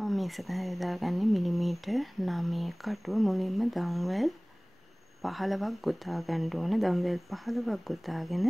මම මේ සඳහා යොදාගන්නේ මිලිමීටර් 9 කටුව මුලින්ම දම්වැල් 15ක් ගොතා ගන්න ඕන. දම්වැල් 15ක් ගොතාගෙන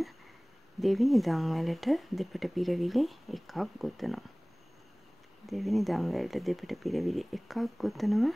දෙවෙනි දම්වැලට දෙපට පිරවිලි එකක් ගොතනවා. දෙවෙනි දම්වැලට දෙපට පිරවිලි එකක් ගොතනවා.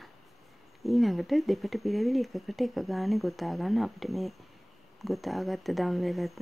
ඊළඟට දෙපට පිරවිලි එකකට එක ගානේ ගොතා ගන්න අපිට මේ ගොතාගත්ත දම්වැලත්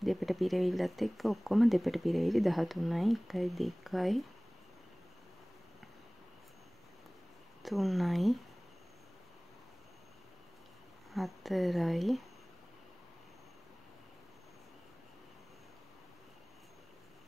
දෙපට පිරවිල්ලත් එක්ක ඔක්කොම දෙපට පිරවිලි 13යි 1යි 2යි 3යි 4යි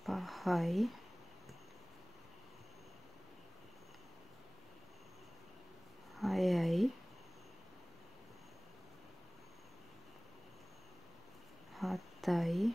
5යි 6යි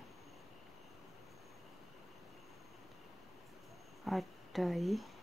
7යි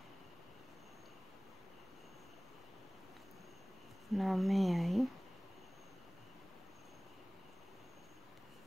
8යි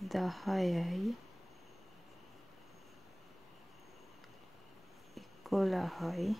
9යි 10යි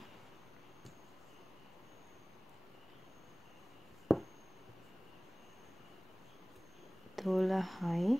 11යි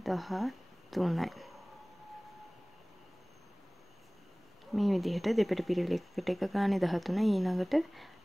12යි 13යි මේ විදිහට දෙපට පිරවිලි එකට එක ගානේ 13 ඊළඟට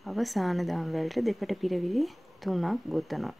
අවසාන දම්වැලට දෙපට පිරවිලි 3ක් ගොතනවා.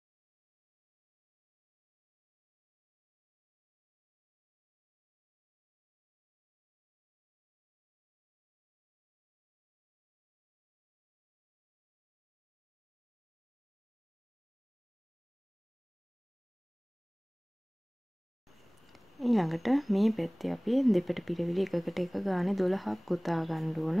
ඊළඟට මේ පැත්තේ අපි දෙපට පිරවිලි එකකට එක ගානේ 12ක් ගොතා ගන්න ඕන.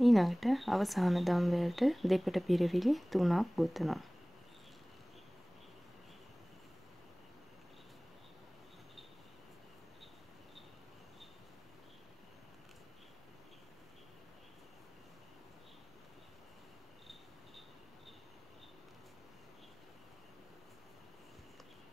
ඊළඟට අවසාන දම්වැලට දෙපට පිරවිලි 3ක් ගොතනවා.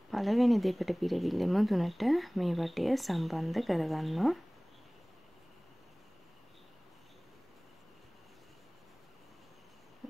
පළවෙනි දෙපට පිරවිල්ල මුදුනට මේ වටය සම්බන්ධ කරගන්නවා.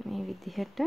මේ විදිහට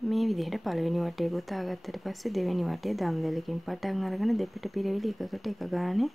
මේ විදිහට පළවෙනි වටේ ගොතා ගත්තට පස්සේ දෙවෙනි වටේ දම්වැලකින් පටන් අරගෙන දෙපිට පිරවිලි එකකට එක ගානේ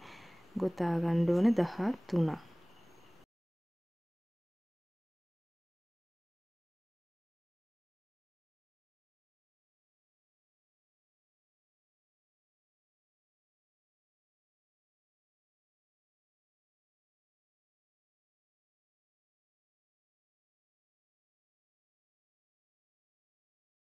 ගොතා ගන්න ඕන 13.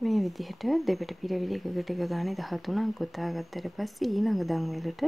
මේ විදිහට දෙපට පිරවිලි එකකට එක ගානේ 13ක් ගොතා ගත්තට පස්සේ ඊළඟ දම්වැලට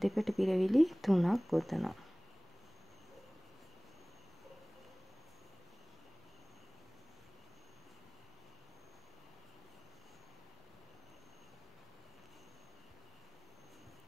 දෙපට පිරවිලි 3ක් ගොතනවා.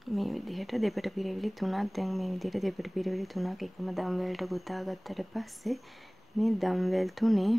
මේ විදිහට දෙපට පිරවිලි 3ක් දැන් මේ විදිහට දෙපට පිරවිලි 3ක් එකම දම්වැලට ගොතා ගත්තට පස්සේ මේ දම්වැල් තුනේ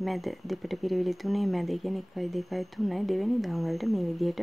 මැද දෙපට පිරවිලි තුනේ මැද කියන්නේ 1 2 3යි දෙවෙනි දම්වැලට මේ විදිහට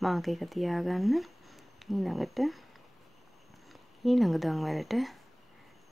මාක එක තියාගන්න. ඊළඟට ඊළඟ දම්වැලට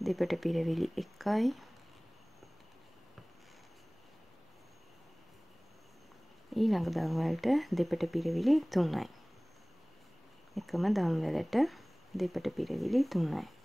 දෙපට පිරවිලි 1යි ඊළඟ දම්වැලට දෙපට පිරවිලි 3යි එකම දම්වැලට දෙපට පිරවිලි 3යි.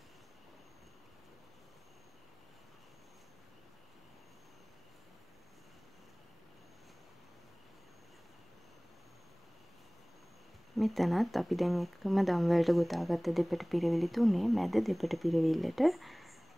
මෙතනත් අපි දැන් එකම දම්වැලට ගොතාගත්ත දෙපට පිරවිලි තුනේ මැද දෙපට පිරවිල්ලට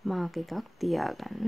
මාක් එකක් තියාගන්න.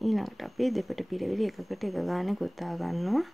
ඊළඟට අපි දෙපට පිරවිලි එකකට එක ගානේ ගොතා ගන්නවා.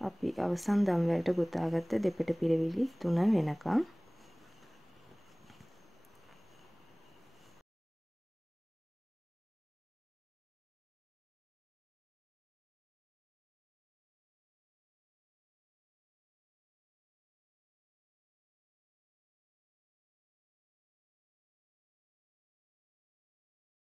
අපි අවසන් දම්වැලට ගොතාගත්ත දෙපට පිරවිලි තුන වෙනකම්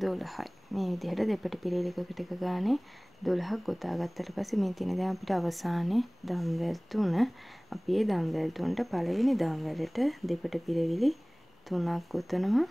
දොළහයි. මේ විදිහට දෙපට පිරවිලි එකකට එක ගානේ 12ක් ගොතා ගත්තට පස්සේ මේ තියෙන දැන් අපිට අවසානයේ දම්වැල් තුන. අපි ඒ දම්වැල් තුනට පළවෙනි දම්වැලට දෙපට පිරවිලි තුනක් ගොතනවා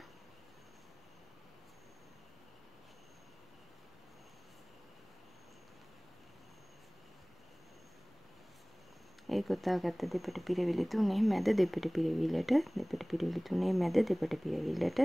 ඒ ගොතාගත්ත දෙපට පිරවිලි තුනේ මැද දෙපට පිරවිල්ලට දෙපට පිරවිලි තුනේ මැද දෙපට පිරවිල්ලට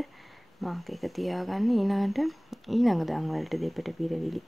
මාක් එක තියාගන්න ඊළඟට ඊළඟ දන් වලට දෙපට පිරවිලි.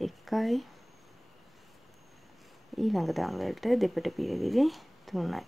1යි ඊළඟ දන් වලට දෙපට පිරවිලි 3යි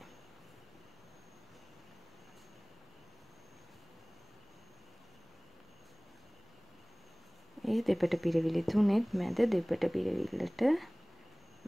ඒ දෙපට පිරවිලි තුනෙත් මැද දෙපට පිරවිල්ලට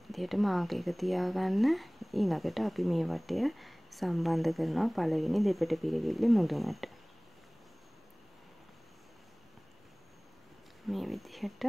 විදිහට මාක් එක තියාගන්න. ඊළඟට අපි මේ වටය සම්බන්ධ කරනවා පළවෙනි දෙපට පිරවිල්ල මුදුනට. මේ විදිහට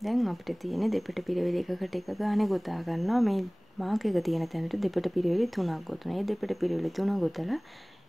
දැන් අපිට තියෙන දෙපට පිරවිලි එකකට එක ගානේ ගොතා ගන්නවා මේ මාක් එක තියෙන තැනට දෙපට පිරවිලි තුනක් ගොතනවා. ඒ දෙපට පිරවිලි තුන ගොතලා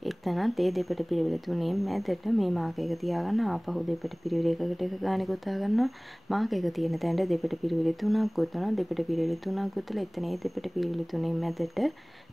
එතනත් ඒ දෙපට පිරවිලි තුනේ මැදට මේ මාක එක තියාගන්න ආපහු දෙපට පිරවිලි එකකට එක ගානේ ගොතා ගන්නවා මාක එක තියෙන තැනට දෙපට පිරවිලි තුනක් ගොතනවා දෙපට පිරවිලි තුනක් ගොතලා එතන ඒ දෙපට පිරවිලි තුනේ මැදට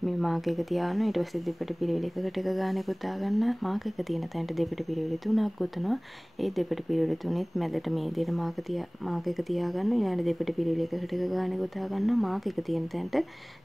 මේ මාක එක තියාගන්න ඊට පස්සේ දෙපට පිරවිලි එකකට එක ගානේ ගොතා ගන්න මාක එක තියෙන තැනට දෙපට පිරවිලි තුනක් ගොතනවා ඒ දෙපට පිරවිලි තුනෙත් මැදට මේ විදිහට මාක තියා මාක එක තියාගන්න ඊළඟ දෙපට පිරවිලි එකකට එක ගානේ ගොතා ගන්න මාක එක තියෙන තැනට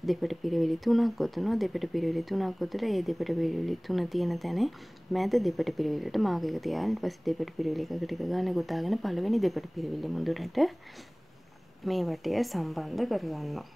දෙපට පිරවිලි තුනක් ගොතනවා දෙපට පිරවිලි තුනක් ගොතලා ඒ දෙපට පිරවිලි තුන තුන තියෙන තැන මැද දෙපට පිරවිල්ලට මාක් එක තියාගෙන ඊට පස්සේ දෙපට පිරවිලි එකකට එක ගාන ගොතාගෙන පළවෙනි දෙපට පිරවිල්ල මුදුනට මේ වටය සම්බන්ධ කරගන්නවා.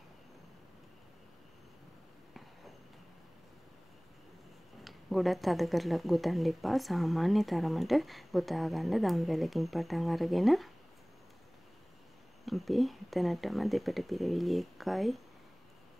ගොඩක් තද කරලා ගොතන්න එපා සාමාන්‍ය තරමට ගොතා ගන්න දම්වැලකින් පටන් අරගෙන අපි එතනටම දෙපට පිරවිලි එකයි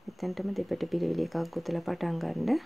එතනටම දෙපට පිරවිලි එකක් ගොතලා පටන් ගන්න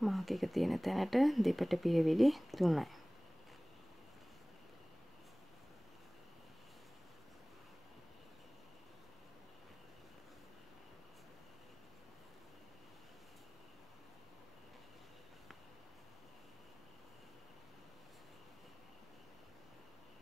මාක් එක තියෙන තැනට දෙපට පිරවිලි 3යි.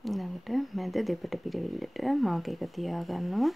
ඊළඟට මැද දෙපට පිරවිල්ලට මාක එක තියා ගන්නවා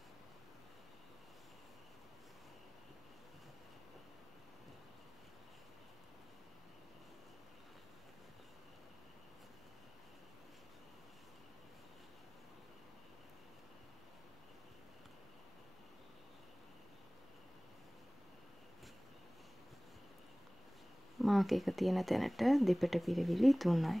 මාක එක තියෙන තැනට දෙපට පිරවිලි 3යි.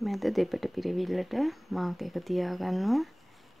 මැද දෙපට පිරවිල්ලට මාක එක තියා ගන්නවා.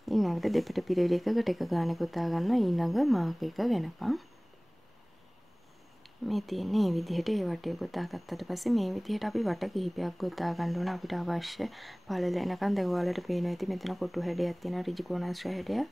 ඊළඟට දෙපට පිරවිලි එකකට එක ගානේ ගොතා ගන්නවා. ඊළඟ මාක එක වෙනකම් මේ තියෙන්නේ මේ විදිහට ඒ වටේ ගොතා ගත්තට පස්සේ මේ විදිහට අපි වට කිහිපයක් ගොතා ගන්න ඕන. අපිට අවශ්‍ය පළල එනකන් දැන් ඔයාලට පේනවා ඇති මෙතන කොටු හැඩයක් තියෙනවා ඍජු කෝණාශ්‍ර හැඩයක්.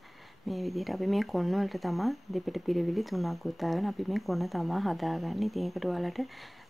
මේ විදිහට අපි මේ කොන වලට තමයි දෙපිට පිරවිලි තුනක් ගොතාගෙන අපි මේ කොන තමයි හදාගන්නේ. ඉතින් ඒකට ඔයාලට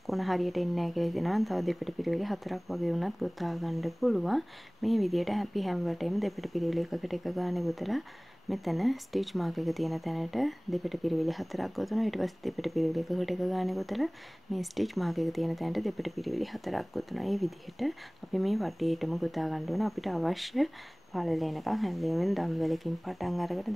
කොන හරියට එන්නේ නැහැ කියලා හිතනවා තව දෙපිට පිරවිලි හතරක් වගේ වුණත් ගොතා ගන්න පුළුවන්. මේ විදිහට අපි හැම වටේම දෙපිට පිරවිලි එකකට එක ගානේ ගොතලා මෙතන ස්ටිච් මාක් එක තියෙන තැනට දෙපට පිරවිලි හතරක් ගොතනවා ඊට පස්සේ දෙපට පිරවිලි එකකට එක ගානේ ගොතලා මේ ස්ටිච් මාක් එක තියෙන තැනට දෙපට පිරවිලි හතරක් ගොතනවා. මේ විදිහට අපි මේ වටේටම ගොතා ගන්න ඕන අපිට අවශ්‍ය පළල එනකම් හැම වෙලෙම දම්වැලකින් පටන් අරගෙන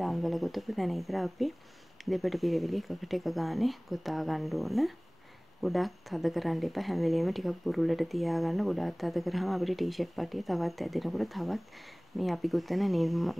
දම්වැල ගොතපු තැන ඉඳලා අපි දෙපට පිරවිලි එකකට එක ගානේ ගොතා ගන්න ඕන. ගොඩක් තද කරන්න එපා හැම වෙලෙම ටිකක් බුරුල්ලට තියාගන්න ගොඩක් තද කරාම අපිට ටී-ෂර්ට් පටිය තවත් ඇදෙනකොට තවත් මේ අපි ගොතන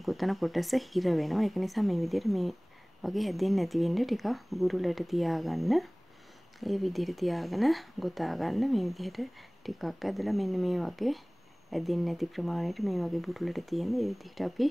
ගොතන කොටස හිර වෙනවා. ඒක නිසා මේ විදිහට මේ වගේ හැදෙන්නේ නැති වෙන්න ටිකක් බුරුලට තියාගන්න. ඒ විදිහට තියාගෙන ගොතා ගන්න මේ විදිහට ටිකක් ඇදලා මෙන්න මේ වගේ ඇදෙන්නේ නැති ප්‍රමාණයට මේ වගේ බුරුලට තියෙන. ඒ විදිහට අපි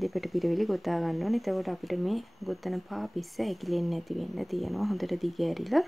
දෙපට පිරවිලි ගොතා ගන්න ඕනේ. එතකොට අපිට මේ ගොතන පා පිස්ස ඇකිලෙන්නේ නැති වෙන්න තියෙනවා. හොඳට දිග ඇරිලා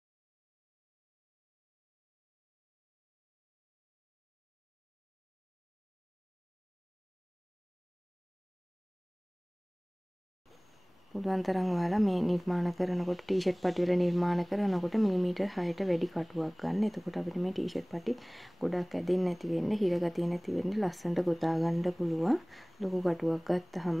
පුළුවන් තරම් ඔයාලා මේ නිර්මාණ කරනකොට ටී-ෂර්ට් පටි වල නිර්මාණ කරනකොට මිලිමීටර් 6ට වැඩි කටුවක් ගන්න. එතකොට අපිට මේ ටී-ෂර්ට් පටි ගොඩක් ඇදෙන්නේ නැති වෙන්න, හිරගතිය නැති වෙන්න ලස්සනට ගොතා ගන්න පුළුවන්. ලොකු කටුවක් ගත්තාම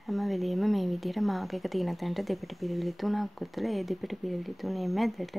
හැම වෙලෙම මේ විදිහට මාක් එක තියෙන තැනට දෙපිට පිරවිලි තුනක් ගොතලා ඒ දෙපිට පිරවිලි තුනේ මැදට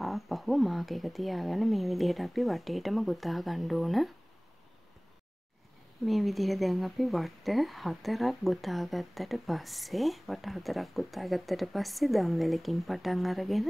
ආපහු මාක් එක තියාගන්න මේ විදිහට අපි වටේටම ගොතා ගන්න ඕන. මේ විදිහට දැන් අපි වට හතරක් ගොතා ගත්තට පස්සේ වට හතරක් ගොතා ගත්තට පස්සේ දම්වැලකින් පටන් අරගෙන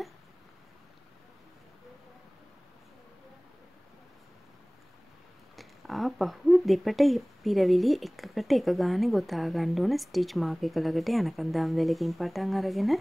ආපහු දෙපට පිරවිලි එකකට එක ගානේ ගොතා ගන්න ඕන. ස්ටිච් මාක් එක ළඟට යනකම් දම්වැලකින් පටන් අරගෙන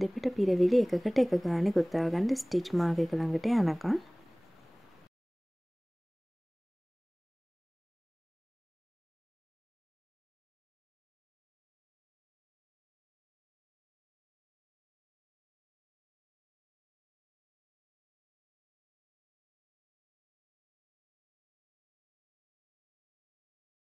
දෙපට පිරවිලි එකකට එක ගානේ ගොතා ගන්න. ස්ටිච් මාක් එක ළඟට යනකම්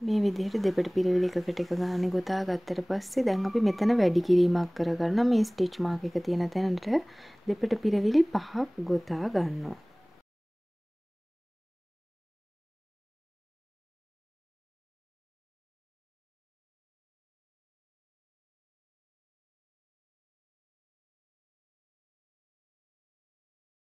මේ විදිහට දෙපට පිරවිලි එකකට එක ගානේ ගොතා ගත්තට පස්සේ දැන් අපි මෙතන වැඩි කිරීමක් කරගන්නවා. මේ ස්ටිච් මාක් එක තියෙන තැනට දෙපට පිරවිලි පහක් ගොතා ගන්නවා.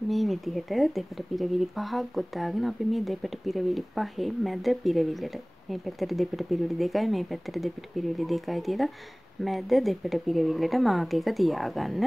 මේ විදිහට දෙපට පිරවිලි පහක් ගොතාගෙන අපි මේ දෙපට පිරවිලි පහේ මැද පිරවිල්ලට. මේ පැත්තට දෙපට පිරවිලි දෙකයි මේ පැත්තට දෙපට පිරවිලි දෙකයි තියලා මැද දෙපට පිරවිල්ලට මාක් එක තියාගන්න.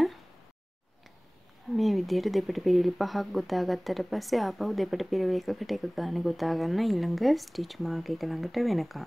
මේ විදිහට දෙපට පිරවිලි පහක් ගොතා ගත්තට පස්සේ ආපහු දෙපට පිරවිලි එකකට එක ගානේ ගොතා ගන්න ඊළඟ ස්ටිච් මාක් එක ළඟට වෙනකම්.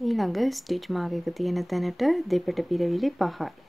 ඊළඟ ස්ටිච් මාක් එක තියෙන තැනට දෙපට පිරවිලි 5යි.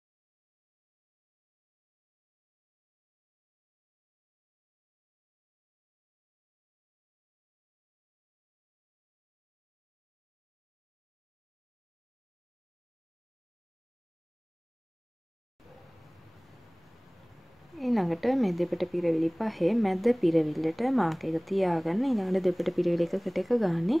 ඊළඟට මේ දෙපට පිරවිලි පහේ මැද පිරවිල්ලට මාක් එක තියාගන්න. ඊළඟට දෙපට පිරවිලි එකකට එක ගානේ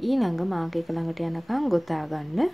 ඊළඟ මාක් එක ළඟට යනකම් ගොතා ගන්න.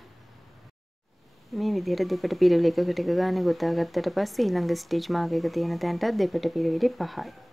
මේ විදිහට දෙපට පිරවිලි එකකට එක ගානේ ගොතා ගත්තට පස්සේ ඊළඟ ස්ටිච් මාක් එක තියෙන තැනටත් දෙපට පිරවිලි 5යි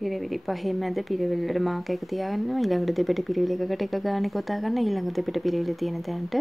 පිරවිලි පහේ මැද පිරවිල්ලට මාක් එක තියාගන්නවා. ඊළඟට දෙපට පිරවිලි එකකට එක ගානේ කොටා ගන්න ඊළඟ දෙපට පිරවිලි තියෙන තැනට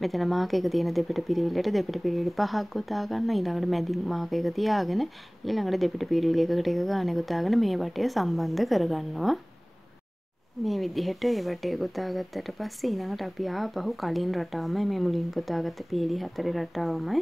මෙතන මාක් එක තියෙන දෙපට පිරවිල්ලට දෙපට පිරවිලි පහක් ගොතා ගන්න ඊළඟට මැදින් මාක් එක තියාගෙන ඊළඟට දෙපට පිරවිලි එකකට එක ගානේ ගොතාගෙන මේ වටය සම්බන්ධ කරගන්නවා. මේ විදිහට ඒ වටේ ගොතාගත්තට පස්සේ ඊළඟට අපි ආපහු කලින් රටාවමයි මේ මුලින් ගොතාගත්ත පීලි හතරේ රටාවමයි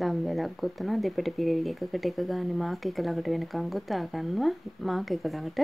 දම් වැලක් ගොතනවා. දෙපට පිරවිලි එකකට එක ගානේ මාක් එක ළඟට වෙනකන් ගොතා ගන්නවා. මාක් එක ළඟට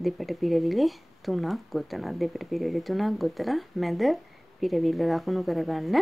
දෙපට පිරවිලි තුනක් ගොතනවා. දෙපට පිරවිලි තුනක් ගොතලා මැද පිරවිල්ල ලකුණු කරගන්න.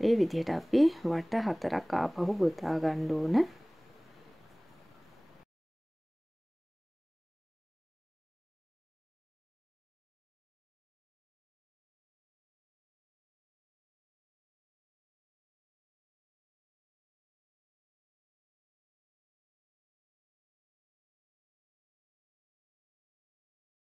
ඒ විදිහට අපි වට හතරක් ආපහු ගොතා ගන්න ඕන.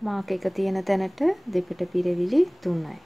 මාක් එක තියෙන තැනට දෙපිට පිරවිලි 3යි.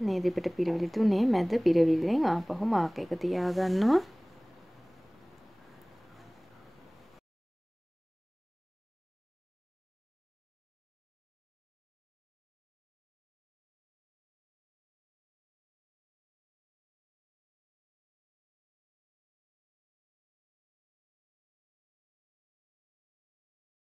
මේ දෙපිට පිරවිලි තුනේ මැද පිරවිල්ලෙන් ආපහු මාක් එක තියාගන්නවා.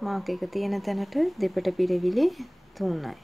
මාක් එක තියෙන තැනට දෙපට පිරවිලි 3යි.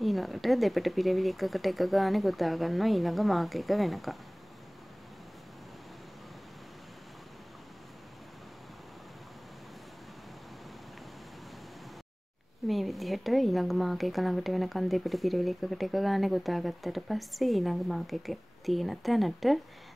ඊළඟට දෙපට පිරවිලි එකකට එක ගානේ ගොතා ගන්නවා ඊළඟ මාක් එක වෙනකම්. මේ විදිහට ඊළඟ මාක එක ළඟට වෙනකන් දෙපිට පිරවිලි එකකට එක ගානේ ගොතා ගත්තට පස්සේ ඊළඟ මාක එක තියෙන තැනට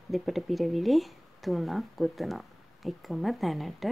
දෙපිට පිරවිලි තුනක් ගොතනවා. එකම තැනට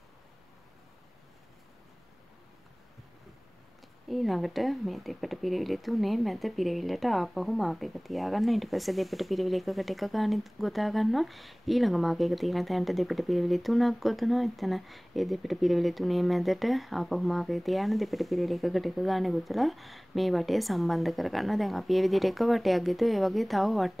ඊළඟට මේ දෙපට පිරවිලි තුනේ මැද පිරවිල්ලට ආපහු මාක් එක තියාගන්න. ඊට පස්සේ දෙපට පිරවිලි එකකට එක ගානේ ගොතා ගන්නවා. ඊළඟ මාක් එක තියෙන තැනට දෙපට පිරවිලි තුනක් ගොතනවා. එතන ඒ දෙපට පිරවිලි තුනේ මැදට ආපහු මාක් එක තියාගෙන දෙපට පිරවිලි එකකට එක ගානේ ගොතලා මේ වටය සම්බන්ධ කරගන්නවා. දැන් අපි මේ විදිහට එක වටයක් ගෙතුවා. ඒ වගේ තව වට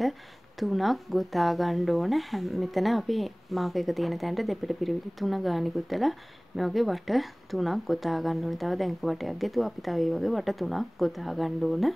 තුනක් ගොතා ගන්න ඕන. මෙතන අපි මාක එක තියෙන තැනට දෙපිට පිරිවිලි තුන ගානි ගොතලා මේ වගේ වට තුනක් ගොතා ගන්න ඕනේ. තව දැන් වටයක් ගෙතුවා අපි තව මේ වගේ වට තුනක් ගොතා ගන්න ඕන.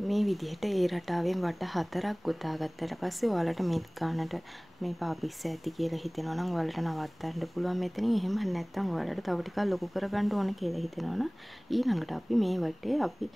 මේ විදිහට ඒ රටාවෙන් වට හතරක් ගොතා ගත්තට පස්සේ ඔයාලට මේ ගානට මේ පාපිස්ස ඇති කියලා හිතෙනවා නම් ඔයාලට නවත්තන්න පුළුවන් මෙතනින්. එහෙම නැත්නම් ඔයාලට තව ටිකක් ලොකු කරගන්න ඕන කියලා හිතෙනවා නම් ඊළඟට අපි මේ වටේ අපි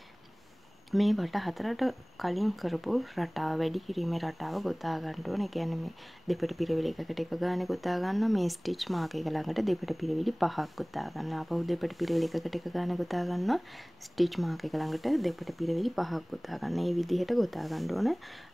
මේ වට හතරට කලින් කරපු රටාව වැඩි කිරීමේ රටාව ගොතා ගන්න ඕනේ. ඒ කියන්නේ මේ දෙපට පිරවිලි එකකට එක ගානේ ගොතා ගන්නවා. මේ ස්ටිච් මාක් එක ළඟට දෙපට පිරවිලි පහක් ගොතා ගන්නවා. ආපහු දෙපට පිරවිලි එකකට එක ගානේ ගොතා ගන්නවා. ස්ටිච් මාක් එක ළඟට දෙපට පිරවිලි පහක් ගොතා ගන්න. මේ විදිහට ගොතා ගන්න ඕන.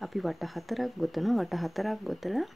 අපි වට හතරක් ගොතනවා. වට හතරක් ගොතලා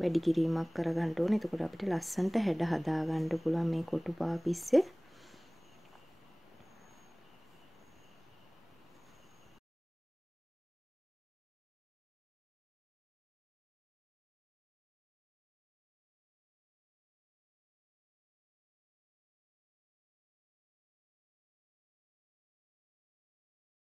වැඩි කිරීමක් කරගන්න ඕනේ. එතකොට අපිට ලස්සන්ට හැඩ හදා ගන්න පුළුවන් මේ කොටු පාපිස්සේ.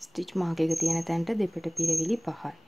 ස්ටිච් මාක් එක තියෙන තැනට දෙපට පිරවිලි 5යි.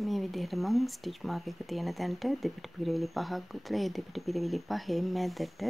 මේ විදිහට මං ස්ටිච් මාක් එක තියෙන තැනට දෙපිට පිරවිලි පහක් ගොතලා ඒ දෙපිට පිරවිලි පහෙන් මැදට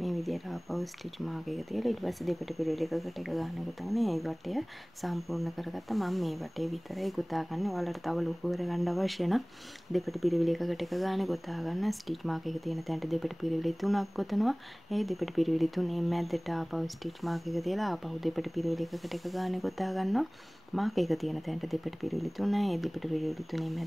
මේ විදිහට ආපහු ස්ටිච් මාක් එක තියලා ඊට පස්සේ දෙපිට පිරවිලි එකකට එක ගන්න ගොතගෙන ඒ වටය සම්පූර්ණ කරගත්තා මම මේ වටේ විතරයි ගොතා ගන්න. ඔයාලට තව ලොකු කරගන්න අවශ්‍ය නම් දෙපිට පිරවිලි එකකට එක ගන්න ගොතා ගන්න ස්ටිච් මාක් එක තියෙන තැනට දෙපිට පිරවිලි තුනක් ගොතනවා. ඒ දෙපිට පිරවිලි තුනේ මැදට ආපහු ස්ටිච් මාක් එක තියලා ආපහු දෙපිට පිරවිලි එකකට එක ගන්න ගොතා ගන්නවා. මාක් එක තියෙන තැනට දෙපිට පිරවිලි තුනයි ඒ දෙපිට පිරවිලි තුනේ මේ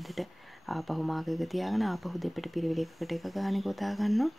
මැදට ආපහු මාක් එක තියාගෙන ආපහු දෙපට පිරිවිලි එකකට එක ගානේ ගොතා ගන්නවා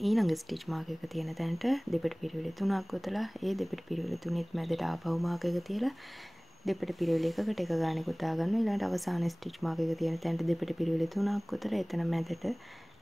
ඊළඟ ස්ටිච් මාක් එක තියෙන තැනට දෙපට පිරිවිලි තුනක් ගොතලා ඒ දෙපට පිරිවිලි තුනෙත් මැදට ආපහු මාක් එක තියලා දෙපට පිරිවිලි එකකට එක ගානේ ගොතා ගන්නවා ඊළඟට අවසාන ස්ටිච් මාක් එක තියෙන තැනට දෙපට පිරිවිලි තුනක් ගොතලා එතන මැදට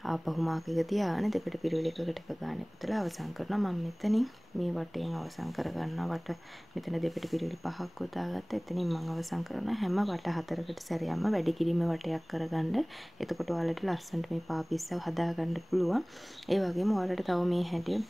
ආපහු මාක් එක තියාගෙන දෙපට පිරවිලි එකකට එක ගානේ පුතලා අවසන් කරනවා. මම මෙතනින් මේ වටයෙන් අවසන් කරගන්නවා. වට මෙතන දෙපට පිරවිලි පහක් ගොතාගත්තා එතනින් මම අවසන් කරනවා. හැම වට හතරකට සැරයක්ම වැඩි කිරීම වටයක් කරගන්න. එතකොට ඔයාලට ලස්සනට මේ පාපිස්සව හදාගන්න පුළුවන්. ඒ වගේම ඔයාලට තව මේ හැටි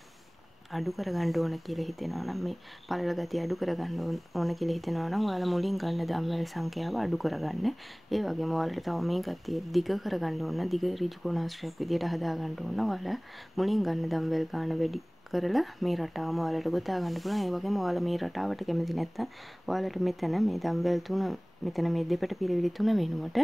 අඩු කරගන්න ඕන කියලා හිතෙනවා නම් මේ පළල ගතිය අඩු කරගන්න ඕන කියලා හිතෙනවා නම් ඔයාලා මුලින් ගන්න දම්වැල් සංඛ්‍යාව අඩු කරගන්න. ඒ වගේම ඔයාලට තව මේ ගතිය දිග කරගන්න ඕන දිග ඍජු කොනාශ්‍රයක් විදියට හදාගන්න ඕන. ඔයාලා මුලින් ගන්න දම්වැල් ගන්න වැඩි කරලා මේ රටාවම ඔයාලට ගොතා ගන්න පුළුවන්. ඒ වගේම ඔයාලා මේ රටාවට කැමති නැත්නම් ඔයාලට මෙතන මේ දම්බෙල් තුන මෙතන මේ දෙපට පිරවිලි තුන වෙනුවට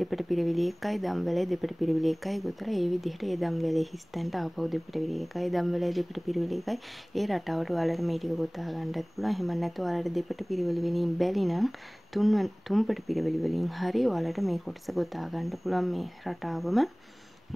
දෙපට පිරවිලි එකයි දම්වැලේ දෙපට පිරවිලි එකයි. ගොතලා ඒ විදිහට ඒ දම්වැලේ හිස් තැනට ආපහු දෙපට පිරවිලි එකයි දම්වැලේ දෙපට පිරවිලි එකයි. ඒ රටාවට ඔයාලට මේ ටික ගොතා ගන්නත් පුළුවන්. එහෙම නැත්නම් ඔයාලට දෙපට පිරවිලි වලින් බැරි නම් තුන් තුන්පට පිරවිලි වලින් හරි ඔයාලට මේ කොටස ගොතා ගන්න පුළුවන්. මේ රටාවම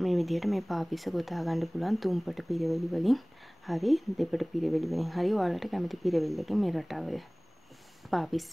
මේ විදිහට මේ පාපිස්ස ගොතා ගන්න පුළුවන්. තුන්පට පිරවිලි වලින් හරි දෙපට පිරවිලි වලින් හරි ඔයාලට කැමති පිරවිල්ලකින් මේ රටාව පාපිස්ස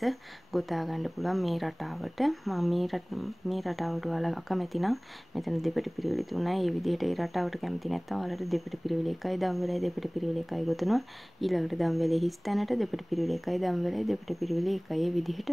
ගොතා ගන්න පුළුවන් මේ රටාවට. මම මේ මේ රටාවට ඔයාලා අකමැති නම් මෙතන දෙපිට පිරිවිලි තුනයි. ඒ විදිහට ඒ රටාවට කැමති නැත්නම් ඔයාලට දෙපිට පිරිවිලි එකයි දම් වෙලයි දෙපිට පිරිවිලි එකයි ගොතනවා. ඊළඟට දම් වෙලේ හිස් තැනට දෙපිට පිරිවිලි එකයි දම් වෙලයි දෙපිට පිරිවිලි එකයි. ඒ විදිහට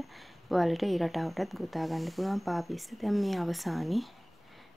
ඔයාලට ඒ රටාවටත් ගොතා ගන්න පුළුවන් පාපිස්ස. දැන් මේ අවසානයේ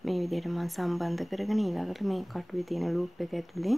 මේ විදිහට මම සම්බන්ධ කරගෙන ඊළඟට මේ කටුවේ තියෙන ලූප් එක ඇතුලේ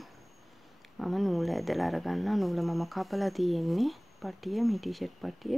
මම නූල ඇදලා අරගන්නවා. නූල මම කපලා තියෙන්නේ. පටිය මේ ටී-ෂර්ට් පටිය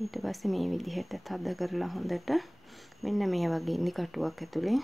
ඊට පස්සේ මේ විදිහට තද කරලා හොඳට මෙන්න මේ වගේ ඉඳි කටුවක් ඇතුලේ.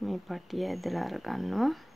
මේ පටිය ඇදලා අරගන්නවා. මේ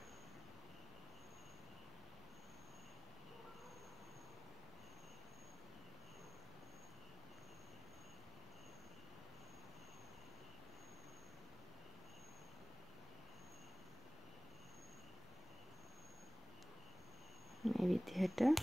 විදිහට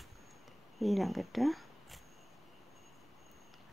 ඊළඟට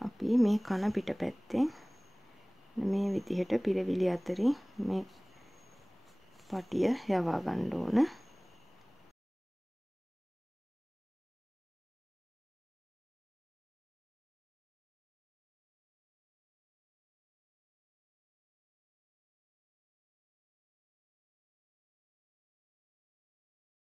අපි මේ කන පිටපැත්තෙන් මේ විදිහට පිරවිලි අතරින් මේ පටිය යවා ගන්න ඕන.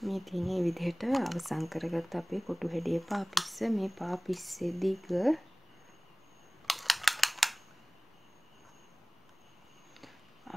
මේ තියෙන විදිහට අවසන් කරගත්ත අපේ කොටු හැඩයේ පාපිස්ස මේ පාපිස්සේ දිග.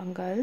අඟල්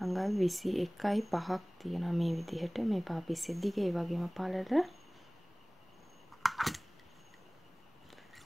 අඟල් 21යි 5ක් තියෙනවා මේ විදිහට මේ පාපිස්සේ දිග ඒ වගේම පළල.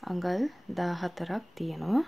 අඟල් 14ක් තියෙනවා.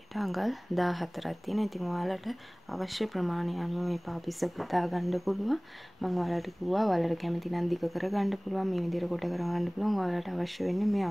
ඒට අඟල් 14ක් තියෙන. ඉතින් ඔයාලට අවශ්‍ය ප්‍රමාණය අනුව මේ පාපිස්ස පුතා ගන්න පුළුවන්. මම ඔයාලට කිව්වා ඔයාලට කැමති නම් දිග කරගන්න පුළුවන්. මේ විදිහට කොට කරගන්න පුළුවන්. ඔයාලට අවශ්‍ය වෙන්නේ මේ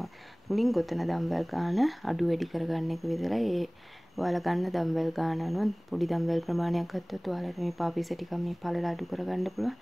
මුලින් ගොතන දම්බල් ගන්න අඩු වැඩි කරගන්න එක විතරයි. ඒ ඔයාලා ගන්න දම්වැල් ගාන අනුව පොඩි දම්වැල් ප්‍රමාණයක් ගත්තොත් ඔයාලට මේ පාපිස ටිකක් මේ පළල අඩු කරගන්න පුළුවන්.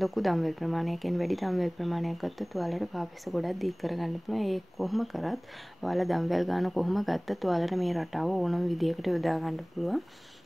ලොකු දම්වැල් ප්‍රමාණයක් කියන්නේ වැඩි දම්වැල් ප්‍රමාණයක් ගත්තොත් ඔයාලට පාපිස ගොඩක් දික් කරගන්න පුළුවන්. ඒ කොහොම කරත් ඔයාලා දම්වැල් ගාන කොහොම ගත්තත් ඔයාලට මේ රටාව ඕනම විදියකට යොදා ගන්න පුළුවන්.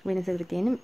වෙනසකට තියෙන්නේ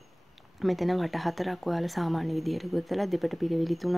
මෙතන වට හතරක් ඔයාලා සාමාන්‍ය විදියට ගොතලා දෙපට පිරවිලි තුන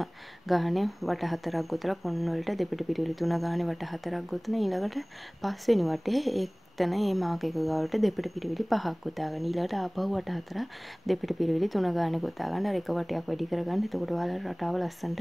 ගානේ වට හතරක් ගොතලා කොන් වලට දෙපට පිරවිලි තුන ගානේ වට හතරක් ගොතන ඊළඟට පස්වෙනි වටේ ඒ එතන ඒ මාක එක ගාවට දෙපිට පිරිවිලි පහක් ගොතාගන්න. ඊළඟට ආපහු වට හතරක් දෙපිට පිරිවිලි තුන ගානේ ගොතාගන්න. අර එක වටයක් වැඩි කරගන්න. එතකොට ඔයාලට රටාව ලස්සනට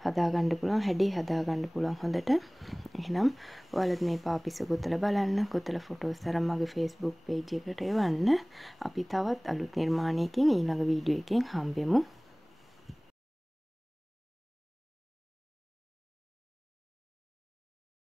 හදාගන්න පුළුවන්. හැඩේ හදාගන්න පුළුවන් හොඳට. එහෙනම් ඔයාලත් මේ පාපිස ගොතලා බලන්න. ගොතලා ෆොටෝස් අරන් මගේ Facebook page එකට එවන්න. අපි තවත් අලුත් නිර්මාණයකින් ඊළඟ වීඩියෝ එකෙන් හම්බෙමු.